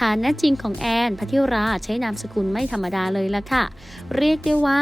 ฐานะจริงของแอนพัทิราใช้นามสกุลไม่ธรรมดาเลยละค่ะ เรียกได้ว่า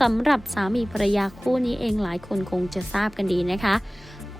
สำหรับสามีภรรยาคู่นี้เองหลายคนคงจะทราบกันดีนะคะ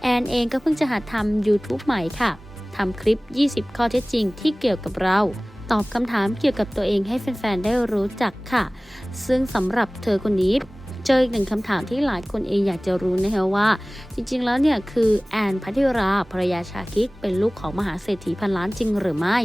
แอนเองก็เพิ่งจะหัดทำ YouTube ใหม่ค่ะทำคลิป 20 ข้อเท็จจริงที่เกี่ยวกับเราตอบคำถามเกี่ยวกับตัวเองให้แฟนๆ ได้รู้จักค่ะ ซึ่งสำหรับเธอคนนี้ เจออีกหนึ่งคำถามที่หลายคนเองอยากจะรู้นะคะว่า จริงๆแล้วเนี่ยคือแอนพัทิราภรรยาชาคิดเป็นลูกของมหาเศรษฐีพันล้านจริงหรือไม่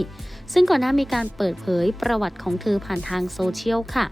ซึ่งก่อนหน้ามีการเปิดเผยประวัติของเธอผ่านทางโซเชียลค่ะ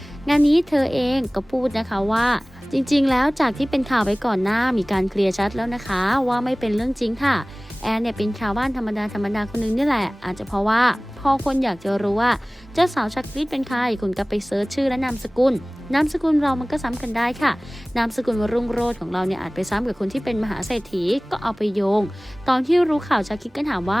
งานนี้เธอเองก็พูดนะคะว่าจริงๆ แล้วจากที่เป็นข่าวไปก่อนหน้ามีการเคลียร์ชัดแล้วนะคะ ว่าไม่เป็นเรื่องจริงค่ะ แอนเนี่ยเป็นชาวบ้านธรรมดาธรรมดาคนนึงนี่แหละ อาจจะเพราะว่า พอคนอยากจะรู้ว่า เจ้าสาวชักลิดเป็นใครคุณก็ไปเซิร์ชชื่อและนามสกุล นามสกุลเรามันก็ซ้ำกันได้ค่ะ นามสกุลวรุ่งโรจน์ของเราเนี่ยอาจไปซ้ำกับคนที่เป็นมหาเศรษฐีก็เอาไปโยง ตอนที่รู้ข่าวชาคิดก็ถามว่า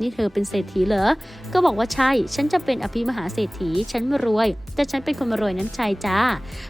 นี่เธอเป็นเศรษฐีเหรอ ก็บอกว่าใช่ ฉันจะเป็นอภิมหาเศรษฐี ฉันม่รวย แต่ฉันเป็นคนมารวยน้ำใจจ้า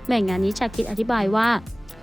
แม่งานนี้ชาคิดอธิบายว่า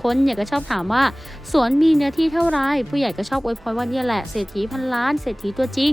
คนเนี่ยก็ชอบถามว่าสวนมีเนื้อที่เท่าไรผู้ใหญ่ก็ชอบอวยพรว่าเนี่ยแหละเศรษฐีพันล้านเศรษฐีตัวจริง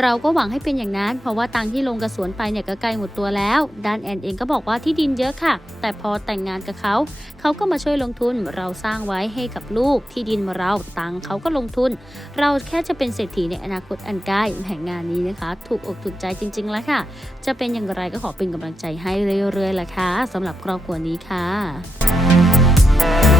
เราก็หวังให้เป็นอย่างนั้น เพราะว่าตังที่ลงกับสวนไปเนี่ยก็ใกล้หมดตัวแล้วด้านแอนเองก็บอกว่าที่ดินเยอะค่ะ แต่พอแต่งงานกับเขา เขาก็มาช่วยลงทุนเราสร้างไว้ให้กับลูกที่ดินมาเราตังเขาก็ลงทุน เราแค่จะเป็นเศรษฐีในอนาคตอันใกล้แห่งงานนี้นะคะ ถูกอกถูกใจจริง ๆ แล้วค่ะ จะเป็นอย่างไรก็ขอเป็นกำลังใจให้เรื่อยๆแหละค่ะสำหรับครอบครัวนี้ค่ะ